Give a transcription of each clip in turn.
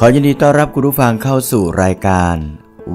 ขอยินดีต้อนรับคุณผู้ฟังเข้าสู่รายการ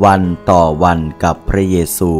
วันต่อวันกับพระเยซู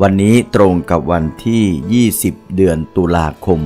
วันนี้ตรงกับวันที่ 20 เดือนตุลาคม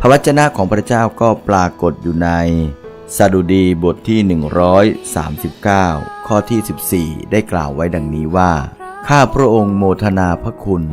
พระวจนะของพระเจ้าก็ปรากฏอยู่ในสดุดีบทที่ 139 ข้อที่ 14 ได้กล่าวไว้ดังนี้ว่า ข้าพระองค์โมทนาพระคุณ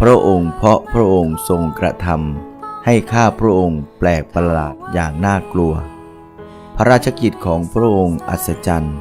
พระองค์เพราะพระองค์ทรงกระทำให้ข้าพระองค์แปลกประหลาดอย่างน่ากลัว ระราชกิจของพระองค์อัศจรรย์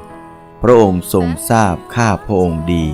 พระองค์ทรงทราบข้าพระองค์ดี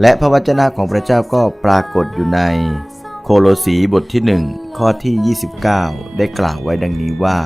และพระวจนะของพระเจ้าก็ปรากฏอยู่ในโคโลสีบทที่หนึ่งข้อที่ 29 ได้กล่าวไว้ดังนี้ว่า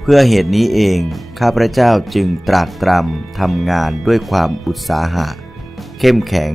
เพื่อเหตุนี้เองข้าพระเจ้าจึงตรากตรำทำงานด้วยความอุตสาหะ เข้มแข็ง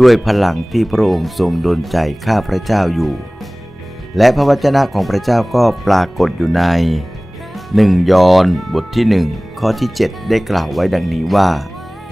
ด้วยพลังที่พระองค์ทรงดลใจข้าพระเจ้าอยู่ และพระวจนะของพระเจ้าก็ปรากฏอยู่ใน หนึ่งยอห์นบทที่หนึ่งข้อที่ 7 ได้กล่าวไว้ดังนี้ว่า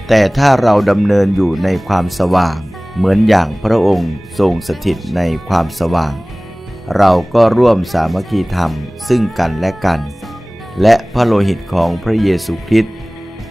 แต่ถ้าเราดำเนินอยู่ในความสว่าง เหมือนอย่างพระองค์ทรงสถิตในความสว่าง เราก็ร่วมสามัคคีธรรมซึ่งกันและกัน และพระโลหิตของพระเยซูคริสต์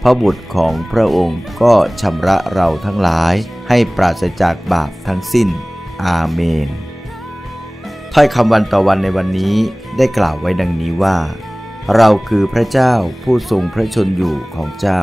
พระบุตรของพระองค์ก็ชำระเราทั้งหลายให้ปราศจากบาปทั้งสิ้น อาเมน ถ้อยคำวันต่อวันในวันนี้ได้กล่าวไว้ดังนี้ว่า เราคือพระเจ้าผู้ทรงพระชนอยู่ของเจ้า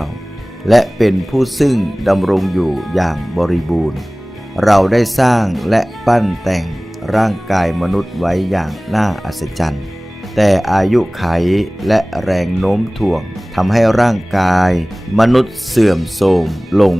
และเป็นผู้ซึ่งดำรงอยู่อย่างบริบูรณ์ เราได้สร้างและปั้นแต่งร่างกายมนุษย์ไว้อย่างน่าอัศจรรย์ แต่อายุไขและแรงโน้มถ่วงทำให้ร่างกาย มนุษย์เสื่อมโทรมลง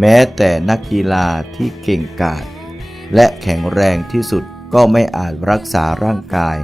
แม้แต่นักกีฬาที่เก่งกาจและแข็งแรงที่สุดก็ไม่อาจรักษาร่างกาย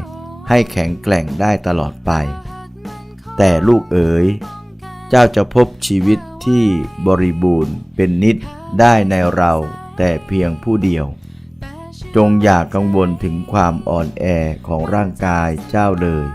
ให้แข็งแกร่งได้ตลอดไป แต่ลูกเอ๋ย เจ้าจะพบชีวิตที่บริบูรณ์เป็นนิดได้ในเราแต่เพียงผู้เดียว จงอย่ากังวลถึงความอ่อนแอของร่างกายเจ้าเลย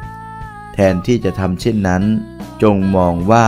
แทนที่จะทำเช่นนั้น จงมองว่า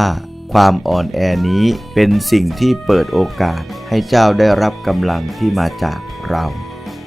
ความอ่อนแอนี้เป็นสิ่งที่เปิดโอกาสให้เจ้าได้รับกำลังที่มาจากเรา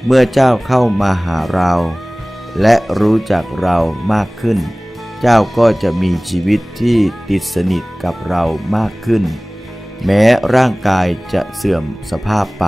เมื่อเจ้าเข้ามาหาเรา และรู้จักเรามากขึ้น เจ้าก็จะมีชีวิตที่ติดสนิทกับเรามากขึ้น แม้ร่างกายจะเสื่อมสภาพไป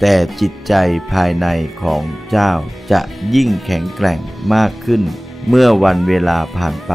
แต่จิตใจภายในของเจ้าจะยิ่งแข็งแกร่งมากขึ้นเมื่อวันเวลาผ่านไป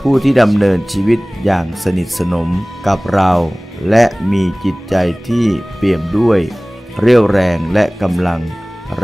ผู้ที่ดำเนินชีวิตอย่างสนิทสนมกับเรา และมีจิตใจที่เปี่ยมด้วย เรี่ยวแรงและกำลัง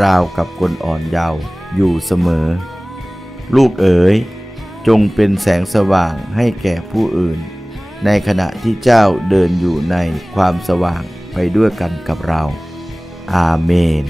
ราวกับคนอ่อนเยาว์ อยู่เสมอ ลูกเอ๋ย จงเป็นแสงสว่างให้แก่ผู้อื่น ในขณะที่เจ้าเดินอยู่ในความสว่างไปด้วยกันกับเรา อาเมน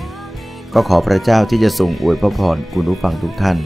ก็ขอพระเจ้าที่จะทรงอวยพระพรคุณผู้ฟังทุกท่าน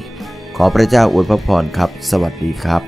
ขอพระเจ้าอวยพระพรครับ สวัสดีครับ